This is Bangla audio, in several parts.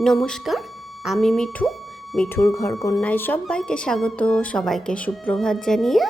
নমস্কার, আমি মিঠু। মিঠুর ঘর কন্যায় সবাইকে স্বাগত। সবাইকে সুপ্রভাত জানিয়ে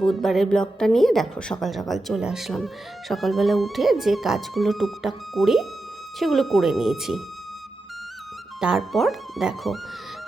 বুধবারের ব্লগটা নিয়ে দেখো, সকাল সকাল চলে আসলাম। সকালবেলা উঠে যে কাজগুলো টুকটাক করি, সেগুলো করে নিয়েছি। তারপর দেখো,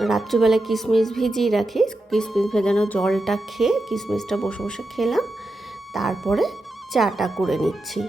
রাত্রিবেলা কিশমিশ ভিজিয়ে রাখি কিশমিশ ভেজানো জলটা খেয়ে কিশমিশটা বসে বসে খেলাম। তারপরে চাটা করে নিচ্ছি।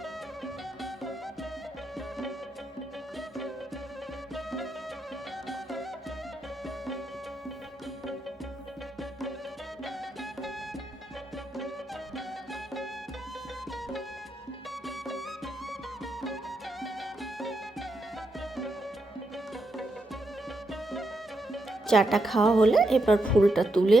চাটা খাওয়া হলে এবার ফুলটা তুলে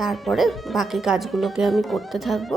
তারপরে বাকি কাজগুলোকে আমি করতে থাকব।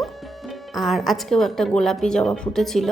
আর আজকেও একটা গোলাপি জবা ফুটেছিল,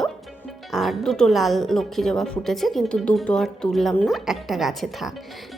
আর দুটো লাল লক্ষ্মী জবা ফুটেছে, কিন্তু দুটো আর তুললাম না, একটা গাছে থাক।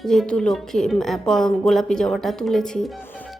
যেহেতু লক্ষ্মী গোলাপি জবাটা তুলেছি,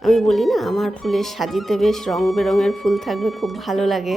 আমি বলি না, আমার ফুলের সাজিতে বেশ রং বেরঙের ফুল থাকবে, খুব ভালো লাগে।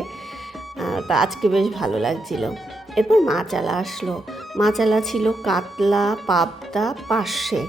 তা আজকে বেশ ভালো লাগছিল। এরপর মাচালা আসলো। মাচালা ছিল কাতলা, পাবদা, পার্শে।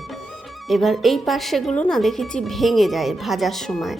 এবার এই পার্শ্বেগুলো না দেখেছি ভেঙে যায় ভাজার সময়।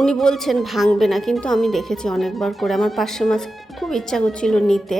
উনি বলছেন ভাঙবে না, কিন্তু আমি দেখেছি অনেকবার করে। আমার পার্শ্বে মাছ খুব ইচ্ছা করছিল নিতে,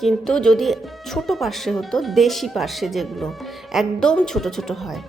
কিন্তু যদি ছোট পার্শ্বে হতো, দেশি পার্শ্বে যেগুলো, একদম ছোট ছোট হয়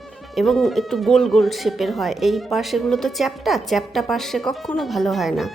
এবং একটু গোল গোল শেপের হয়, এই পার্শ্বেগুলো তো চ্যাপটা চ্যাপটা পার্শ্বে কখনো ভালো হয় না।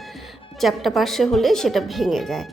চ্যাপটা পার্শ্বে হলে সেটা ভেঙে যায়।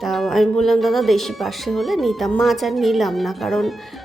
তা আমি বললাম, দাদা, দেশি পার্শ্বে হলে নিতাম, মাছ আর নিলাম না, কারণ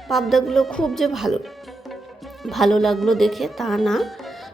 পাবদাগুলো খুব যে ভালো ভালো লাগল দেখে, তা না।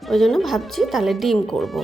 ওই জন্য ভাবছি তাহলে ডিম করব।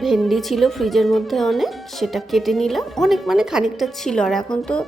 ভেন্ডি ছিল ফ্রিজের মধ্যে অনেক, সেটা কেটে নিলাম। অনেক মানে খানিকটা ছিল। আর এখন তো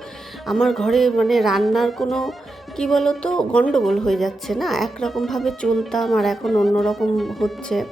আমার ঘরে মানে রান্নার কোনো, কি বলো তো গণ্ডগোল হয়ে যাচ্ছে না? একরকমভাবে চলতাম আর এখন অন্যরকম হচ্ছে।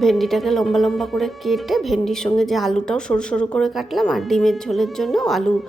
ভেন্ডিটাকে লম্বা লম্বা করে কেটে ভেন্ডির সঙ্গে যে আলুটাও সরু সরু করে কাটলাম আর ডিমের ঝোলের জন্য আলু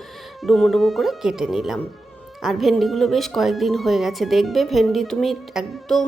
ডুমো ডুমো করে কেটে নিলাম। আর ভেন্ডিগুলো বেশ কয়েকদিন হয়ে গেছে। দেখবে ভেন্ডি তুমি একদম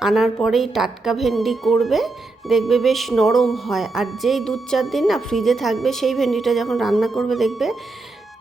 আনার পরেই টাটকা ভেন্ডি করবে, দেখবে বেশ নরম হয়। আর যেই দু চার দিন না ফ্রিজে থাকবে, সেই ভেন্ডিটা যখন রান্না করবে, দেখবে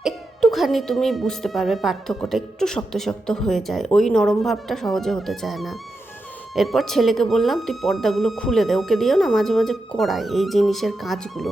একটুখানি তুমি বুঝতে পারবে পার্থক্যটা একটু শক্ত শক্ত হয়ে যায়। ওই নরম ভাবটা সহজে হতে চায় না। এরপর ছেলেকে বললাম, তুই পর্দাগুলো খুলে দে, ওকে দিও না মাঝে মাঝে করায় এই জিনিসের কাজগুলো।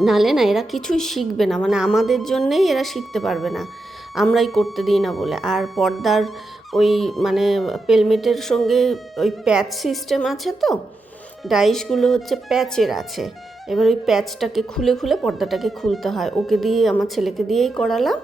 নালে না এরা কিছুই শিখবে না মানে আমাদের জন্যেই এরা শিখতে পারবে না। আমরাই করতে দিই না বলে। আর পর্দার ওই মানে পেলমেটের সঙ্গে ওই প্যাচ সিস্টেম আছে তো, ডাইসগুলো হচ্ছে প্যাচের আছে। এবার ওই প্যাচটাকে খুলে খুলে পর্দাটাকে খুলতে হয়। ওকে দিয়ে, আমার ছেলেকে দিয়েই করালাম।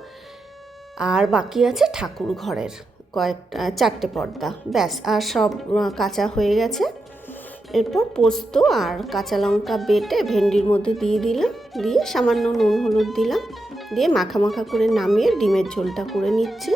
আর বাকি আছে ঠাকুর ঘরের কয়েকটা, চারটে পর্দা। ব্যাস, আর সব কাঁচা হয়ে গেছে। এরপর পোস্ত আর কাঁচা লঙ্কা বেটে ভেন্ডির মধ্যে দিয়ে দিলাম। দিয়ে সামান্য নুন, হলুদ দিলাম। দিয়ে মাখা মাখা করে নামিয়ে ডিমের ঝোলটা করে নিচ্ছে।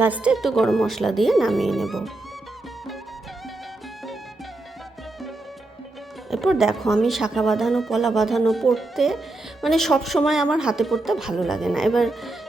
লাস্টে একটু গরম মশলা দিয়ে নামিয়ে নেব। এরপর দেখো আমি শাখা বাঁধানো, পলা বাঁধানো পড়তে মানে সব সময় আমার হাতে পড়তে ভালো লাগে না। এবার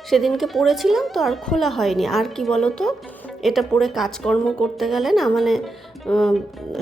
সেদিনকে পড়েছিলাম তো আর খোলা হয়নি। আর কি বলো তো এটা পরে কাজকর্ম করতে গেলে না মানে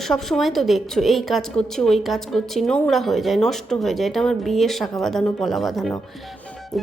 সব সময় তো দেখছ, এই কাজ করছি, ওই কাজ করছি, নোংরা হয়ে যায়, নষ্ট হয়ে যায়। এটা আমার বিয়ের শাখা বাঁধানো, পলা বাঁধানো।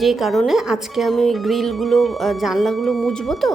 যে কারণে আজকে আমি ওই গ্রিলগুলো জানলাগুলো মুছবো তো,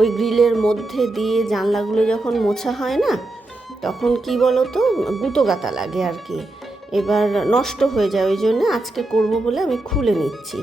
ওই গ্রিলের মধ্যে দিয়ে জানলাগুলো যখন মোছা হয় না, তখন কি বলো তো গুঁতো গাতা লাগে আর কি। এবার নষ্ট হয়ে যায়, ওই জন্য আজকে করব বলে আমি খুলে নিচ্ছি।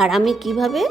আর আমি কীভাবে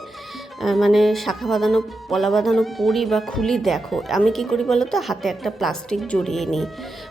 মানে শাখা বাঁধানো, পলা বাঁধানো পরি বা খুলি দেখো, আমি কি করি বলো তো হাতে একটা প্লাস্টিক জড়িয়ে নিই।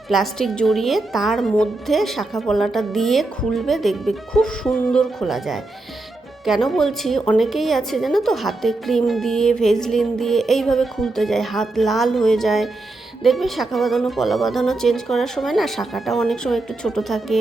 প্লাস্টিক জড়িয়ে তার মধ্যে শাখা পলাটা দিয়ে খুলবে, দেখবে খুব সুন্দর খোলা যায়। কেন বলছি? অনেকেই আছে জানো তো, হাতে ক্রিম দিয়ে, ভেজলিন দিয়ে এইভাবে খুলতে যায়, হাত লাল হয়ে যায় দেখবে শাখা বাঁধানো, পলা বাঁধানো চেঞ্জ করার সময় না শাখাটাও অনেক সময় একটু ছোট থাকে।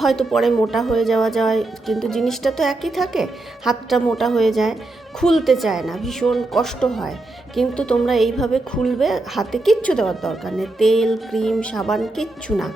হয়তো পরে মোটা হয়ে যাওয়া যায়, কিন্তু জিনিসটা তো একই থাকে, হাতটা মোটা হয়ে যায়, খুলতে চায় না, ভীষণ কষ্ট হয়। কিন্তু তোমরা এইভাবে খুলবে, হাতে কিচ্ছু দেওয়ার দরকার নেই, তেল, ক্রিম, সাবান কিচ্ছু না,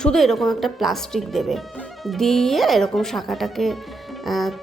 শুধু এরকম একটা প্লাস্টিক দেবে। দিয়ে এরকম শাখাটাকে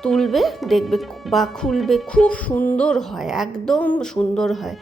তুলবে, দেখবে বা খুলবে, খুব সুন্দর হয়, একদম সুন্দর হয়।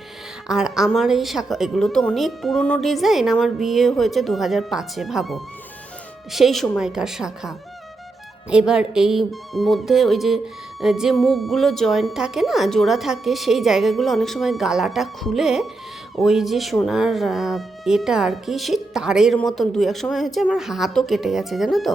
আর আমার এই শাখা, এগুলো তো অনেক পুরনো ডিজাইন, আমার বিয়ে হয়েছে দু হাজার পাঁচে, ভাবো। সেই সময়কার শাখা। এবার এই মধ্যে ওই যে যে মুখগুলো জয়েন্ট থাকে না, জোড়া থাকে, সেই জায়গাগুলো অনেক সময় গালাটা খুলে ওই যে সোনার এটা আর কি, সেই তারের মতন দু এক সময় হচ্ছে আমার হাতও কেটে গেছে, জানো তো?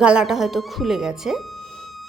গালাটা হয়তো খুলে গেছে।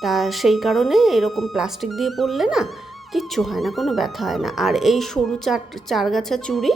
তা সেই কারণে এরকম প্লাস্টিক দিয়ে পড়লে না কিচ্ছু হয় না, কোনো ব্যথা হয় না। আর এই সরু চার চারগাছা চুড়ি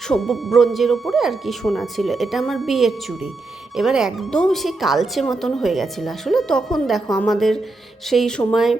সব- ব্রোঞ্জের ওপরে আর কি সোনা ছিল, এটা আমার বিয়ের চুড়ি। এবার একদম সেই কালচে মতন হয়ে গেছিল আসলে। তখন দেখো আমাদের সেই সময়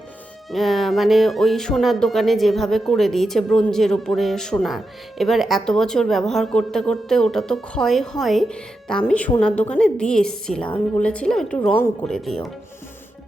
মানে ওই সোনার দোকানে যেভাবে করে দিয়েছে ব্রোঞ্জের ওপরে সোনার এবার এত বছর ব্যবহার করতে করতে ওটা তো ক্ষয় হয়, তা আমি সোনার দোকানে দিয়ে এসেছিলাম। আমি বলেছিলাম একটু রং করে দিও।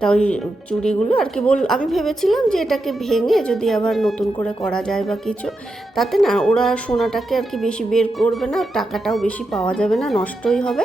তা ওই চুড়িগুলো আর কি বল, আমি ভেবেছিলাম যে এটাকে ভেঙে যদি আবার নতুন করে করা যায় বা কিছু, তাতে না ওরা সোনাটাকে আর কি বেশি বের করবে না, টাকাটাও বেশি পাওয়া যাবে না, নষ্টই হবে।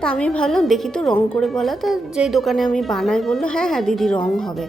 তা আমি ভাবলাম, দেখি তো রং করে বলা, তা যেই দোকানে আমি বানাই বলল হ্যাঁ হ্যাঁ দিদি, রং হবে।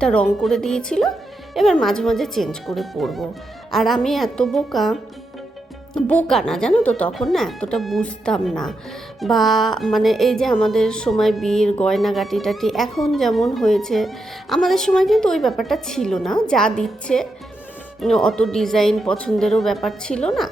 তা রং করে দিয়েছিল, এবার মাঝে মাঝে চেঞ্জ করে পরবো। আর আমি এত বোকা বোকা না, জানো তো? তখন না এতটা বুঝতাম না। বা মানে এই যে আমাদের সময় বিয়ের গয়নাগাটি টাটি এখন যেমন হয়েছে, আমাদের সময় কিন্তু ওই ব্যাপারটা ছিল না। যা দিচ্ছে, অত ডিজাইন পছন্দেরও ব্যাপার ছিল না।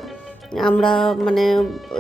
আমরা মানে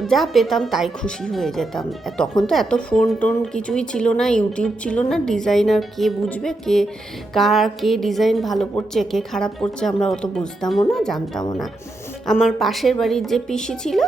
যা পেতাম তাই খুশি হয়ে যেতাম। তখন তো এত ফোন টোন কিছুই ছিল না, ইউটিউব ছিল না, ডিজাইনার কে বুঝবে, কে কার কে ডিজাইন ভালো পড়ছে, কে খারাপ পড়ছে আমরা অত বুঝতামও না, জানতামও না। আমার পাশের বাড়ির যে পিসি ছিল,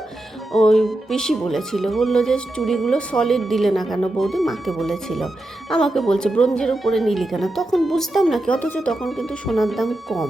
ওই পিসি বলেছিল, বলল যে চুড়িগুলো সলিড দিলে না কেন বৌদি? মাকে বলেছিল। আমাকে বলছে, ব্রোঞ্জের উপরে নিলি কেন? তখন বুঝতাম না কি, অথচ তখন কিন্তু সোনার দাম কম।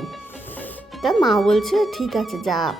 তা মা বলছে, ঠিক আছে, যা।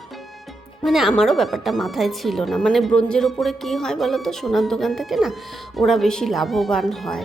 মানে আমারও ব্যাপারটা মাথায় ছিল না। মানে ব্রোঞ্জের ওপরে কি হয় বলো তো? সোনার দোকান থেকে না, ওরা বেশি লাভবান হয়।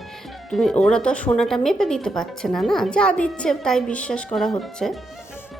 তুমি, ওরা তো সোনাটা মেপে দিতে পারছে না না? যা দিচ্ছে তাই বিশ্বাস করা হচ্ছে।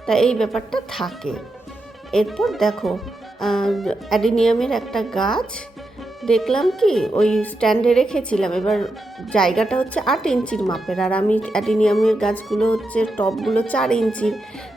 তা এই ব্যাপারটা থাকে। এরপর দেখো অ্যাডিনিয়ামের একটা গাছ, দেখলাম কি, ওই স্ট্যান্ডে রেখেছিলাম। এবার জায়গাটা হচ্ছে আট ইঞ্চির মাপের, আর আমি অ্যাডিনিয়ামের গাছগুলো হচ্ছে টপগুলো চার ইঞ্চির,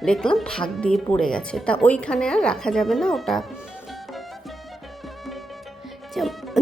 দেখলাম ফাঁক দিয়ে পড়ে গেছে। তা ওইখানে আর রাখা যাবে না ওটা।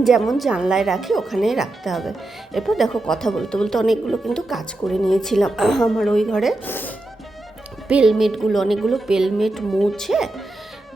যেমন জানলায় রাখি, ওখানেই রাখতে হবে। এরপর দেখো, কথা বলতে বলতে অনেকগুলো কিন্তু কাজ করে নিয়েছিলাম। আমার ওই ঘরে পেলমেটগুলো, অনেকগুলো পেলমেট মুছে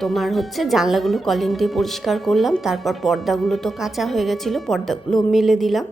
তোমার হচ্ছে জানলাগুলো কলিং দিয়ে পরিষ্কার করলাম, তারপর পর্দাগুলো তো কাঁচা হয়ে গেছিল, পর্দাগুলো মেলে দিলাম।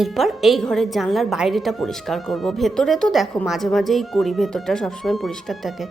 এরপর এই ঘরের জানলার বাইরেটা পরিষ্কার করব। ভেতরে তো দেখো মাঝে মাঝেই করি ভেতরটা সবসময় পরিষ্কার থাকে।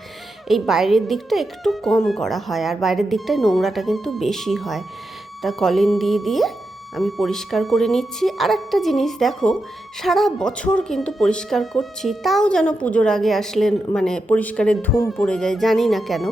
এই বাইরের দিকটা একটু কম করা হয়, আর বাইরের দিকটায় নোংরাটা কিন্তু বেশি হয়। তা কলিন দিয়ে দিয়ে আমি পরিষ্কার করে নিচ্ছি। আর একটা জিনিস দেখো, সারা বছর কিন্তু পরিষ্কার করছি, তাও যেন পুজোর আগে আসলে মানে পরিষ্কারের ধুম পড়ে যায়, জানি না কেন।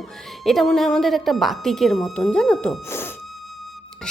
এটা মনে হয় আমাদের একটা বাতিকের মতন, জানো তো?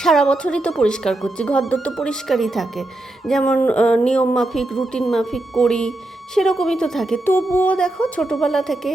সারা বছরই তো পরিষ্কার করছি ঘরদোর তো পরিষ্কারই থাকে। যেমন নিয়ম মাফিক, রুটিন মাফিক করি, সেরকমই তো থাকে। তবুও দেখো, ছোটোবেলা থেকে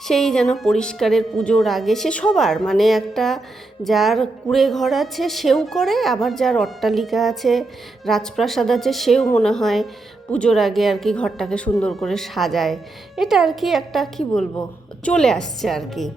সেই যেন পরিষ্কারের পুজোর আগে সে সবার মানে একটা যার কুড়ে ঘর আছে সেও করে, আবার যার অট্টালিকা আছে, রাজপ্রাসাদ আছে সেও মনে হয় পুজোর আগে আর কি ঘরটাকে সুন্দর করে সাজায়। এটা আর কি একটা, কি বলব, চলে আসছে আর কি।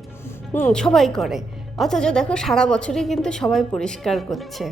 হুম, সবাই করে। অথচ দেখো সারা বছরই কিন্তু সবাই পরিষ্কার করছে।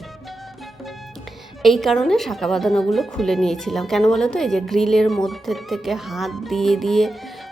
এই কারণে শাঁখা বাঁধানোগুলো খুলে নিয়েছিলাম। কেন বলো তো? এই যে গ্রিলের মধ্যে থেকে হাত দিয়ে দিয়ে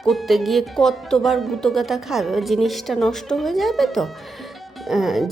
করতে গিয়ে কতবার গুঁতোগাতা খাবে জিনিসটা নষ্ট হয়ে যাবে তো?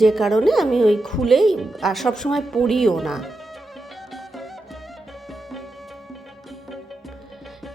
যে কারণে আমি ওই খুলেই আর সবসময় পরিও না।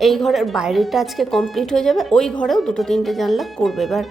এই ঘরের বাইরেটা আজকে কমপ্লিট হয়ে যাবে, ওই ঘরেও দুটো তিনটে জানলা করবে। এবার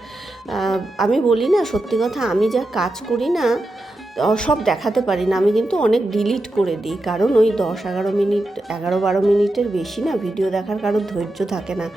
আমি বলি না সত্যি কথা, আমি যা কাজ করি না সব দেখাতে পারি না। আমি কিন্তু অনেক ডিলিট করে দিই। কারণ ওই দশ এগারো মিনিট, এগারো বারো মিনিটের বেশি না ভিডিও দেখার কারোর ধৈর্য থাকে না।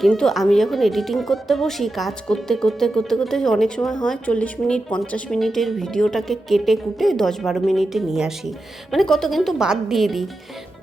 কিন্তু আমি যখন এডিটিং করতে বসি, কাজ করতে করতে করতে করতে অনেক সময় হয় চল্লিশ মিনিট, পঞ্চাশ মিনিটের ভিডিওটাকে কেটে কুটে দশ বারো মিনিটে নিয়ে আসি। মানে কত কিন্তু বাদ দিয়ে দিই।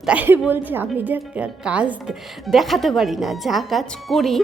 তাই বলছি, আমি যা কাজ দেখাতে পারি না, যা কাজ করি,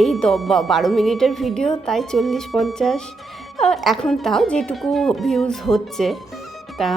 এই দ বারো মিনিটের ভিডিও তাই চল্লিশ, পঞ্চাশ এখন তাও যেটুকু ভিউজ হচ্ছে, তা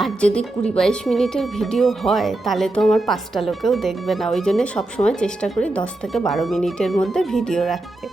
আর যদি কুড়ি বাইশ মিনিটের ভিডিও হয়, তাহলে তো আমার পাঁচটা লোকেও দেখবে না। ওই জন্যে সবসময় চেষ্টা করি দশ থেকে বারো মিনিটের মধ্যে ভিডিও রাখতে।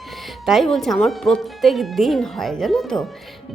তাই বলছি, আমার প্রত্যেক দিন হয়, জানো তো?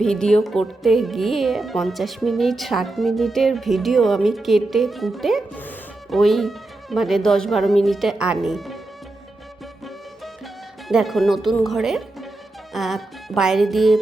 ভিডিও করতে গিয়ে পঞ্চাশ মিনিট, ষাট মিনিটের ভিডিও আমি কেটে, কুটে ওই মানে দশ বারো মিনিটে আনি। দেখো, নতুন ঘরের বাইরে দিয়ে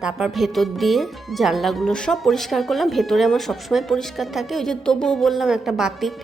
তারপর ভেতর দিয়ে জানলাগুলো সব পরিষ্কার করলাম। ভেতরে আমার সবসময় পরিষ্কার থাকে। ওই যে তবুও বললাম একটা বাতিক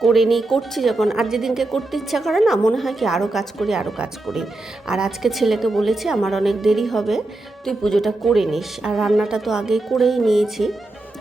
করে নিই করছি যখন। আর যেদিনকে করতে ইচ্ছা করে না, মনে হয় কি আরও কাজ করি আরও কাজ করি। আর আজকে ছেলেকে বলেছি, আমার অনেক দেরি হবে, তুই পুজোটা করে নিস। আর রান্নাটা তো আগেই করেই নিয়েছি।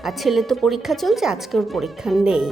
আর ছেলে তো পরীক্ষা চলছে, আজকে ওর পরীক্ষা নেই।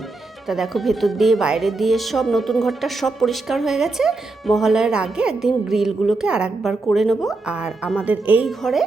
তা দেখো ভেতর দিয়ে, বাইরে দিয়ে সব নতুন ঘরটা সব পরিষ্কার হয়ে গেছে। মহালয়ের আগে একদিন গ্রিলগুলোকে আর একবার করে নেব। আর আমাদের এই ঘরে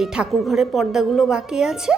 এই ঠাকুর ঘরের পর্দাগুলো বাকি আছে।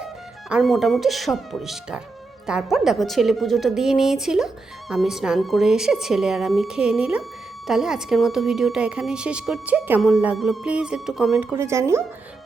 আর মোটামুটি সব পরিষ্কার। তারপর দেখো ছেলে পুজোটা দিয়ে নিয়েছিল। আমি স্নান করে এসে ছেলে আর আমি খেয়ে নিলাম। তাহলে আজকের মতো ভিডিওটা এখানেই শেষ করছি। কেমন লাগল প্লিজ একটু কমেন্ট করে জানিও।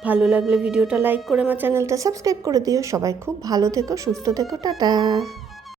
ভালো লাগলে ভিডিওটা লাইক করে আমার চ্যানেলটা সাবস্ক্রাইব করে দিও। সবাই খুব ভালো থেকো, সুস্থ থেকো, টাটা।